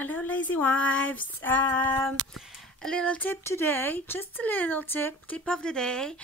Hello, lazy wives. Um, a little tip today, just a little tip, tip of the day.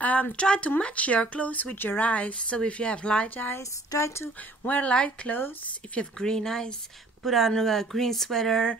Um, try to match your clothes with your eyes. So if you have light eyes, try to wear light clothes. If you have green eyes, put on a green sweater.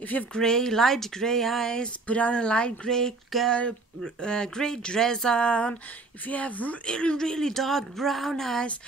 If you have gray, light gray eyes, put on a light gray, uh, gray dress on. If you have really, really dark brown eyes,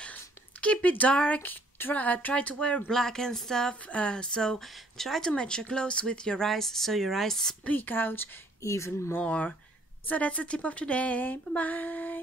keep it dark try, uh, try to wear black and stuff. Uh, so try to match your clothes with your eyes so your eyes speak out even more. So that's the tip of today. Bye bye.